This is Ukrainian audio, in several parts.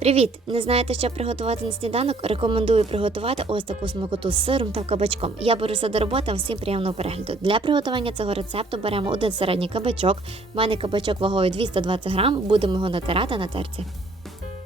Привіт! Не знаєте, що приготувати на сніданок? Рекомендую приготувати ось таку смакоту з сиром та кабачком. Я беруся до роботи, всім приємного перегляду. Для приготування цього рецепту беремо один середній кабачок. У мене кабачок вагою 220 грам, будемо його натирати на терці.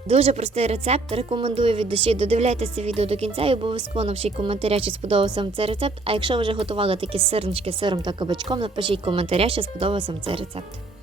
Дуже простий рецепт. Рекомендую від душі. Додивляйтеся відео до кінця і обов'язково напишіть коментаря, чи сподобався вам цей рецепт. А якщо ви вже готували такі сирнички з сиром та кабачком, напишіть коментаря, чи сподобався вам цей рецепт.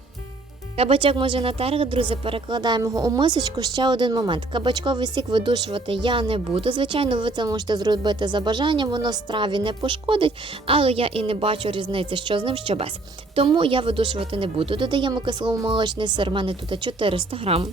Кабачок може натерти, друзі, перекладаємо його у мисочку. Ще один момент. Кабачковий сік видушувати я не буду. Звичайно, ви це можете зробити за бажанням, воно страві не пошкодить, але я і не бачу різниці, що з ним, що без. Тому я видушувати не буду. Додаємо кисломолочний сир, в мене тут 400 грам.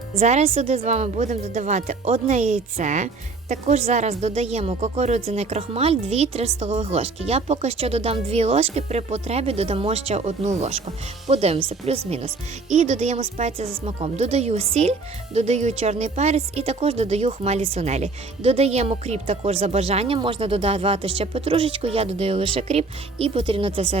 Зараз сюди з вами будемо додавати одне яйце. Також зараз додаємо кукурудзяний крохмаль 2-3 столових ложки. Я поки що додам 2 ложки, при потребі додамо ще одну ложку. Подивимося, плюс-мінус. І додаємо спеції за смаком. Додаю сіль, додаю чорний перець і також додаю хмелі сунелі. Додаємо кріп також за бажанням, можна додавати ще петрушечку, я додаю лише кріп і потрібно це все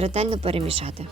ретельно перемішати.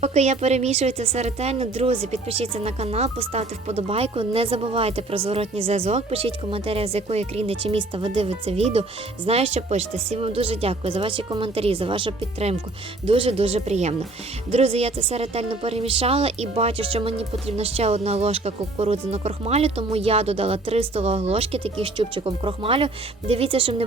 Поки я перемішую це все ретельно, друзі, підпишіться на канал, поставте вподобайку. Не забувайте про зворотній зв'язок. Пишіть коментарі, з якої країни чи міста ви дивитеся відео. Знаю, що пишете. Всім вам дуже дякую за ваші коментарі, за вашу підтримку. Дуже дуже приємно. Друзі, я це все ретельно перемішала і бачу, що мені потрібна ще одна ложка кукурудзяного крохмалю, тому я додала 3 столові ложки, такі з чубчиком крохмалю. Дивіться, щоб не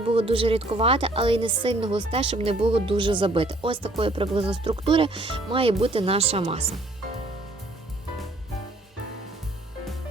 було дуже рідкувате, але й не сильно густе, щоб не було дуже забите. Ось такої приблизно структури має бути наша маса.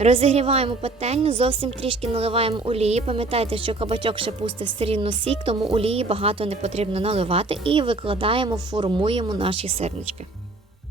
Розігріваємо пательню, зовсім трішки наливаємо олії. Пам'ятайте, що кабачок ще пустив все сік, тому олії багато не потрібно наливати. І викладаємо, формуємо наші сирнички.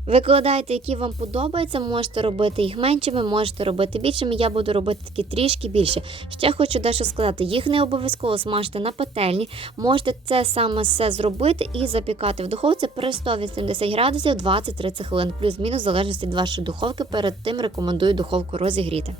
Викладайте, які вам подобаються, можете робити їх меншими, можете робити більшими. Я буду робити такі трішки більше. Ще хочу дещо сказати: їх не обов'язково смажити на пательні. Можете це саме все зробити і запікати в духовці при 180 градусів 20-30 хвилин, плюс-мінус в залежності від вашої духовки. Перед тим рекомендую духовку розігріти.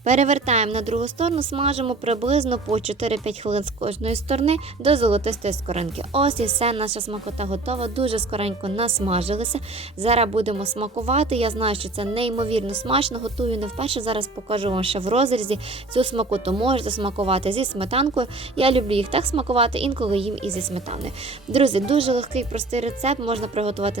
Перевертаємо на другу сторону, смажимо приблизно по 4-5 хвилин з кожної сторони до золотистої скоринки. Ось і все, наша смакота готова, дуже скоренько насмажилися. Зараз будемо смакувати. Я знаю, що це неймовірно смачно, готую не вперше. Зараз покажу вам ще в розрізі цю смакоту. Можете смакувати зі сметанкою. Я люблю їх так смакувати, інколи їм і зі сметаною. Друзі, дуже легкий, простий рецепт, можна приготувати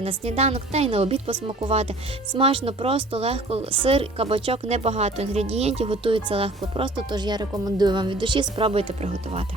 на сніданок та й на обід посмакувати. Смачно, просто, легко, сир, кабачок, небагато інгредієнтів. Готується легко просто, тож я рекомендую вам від душі, спробуйте приготувати.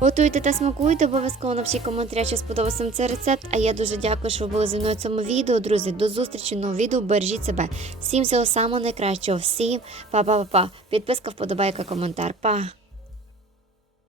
Готуйте та смакуйте, обов'язково напишіть коментарі, чи сподобався вам цей рецепт. А я дуже дякую, що ви були зі мною в цьому відео. Друзі, до зустрічі в новому відео. Бережіть себе. Всім всього самого найкращого. Всім па-па-па-па. Підписка, вподобайка, коментар. Па!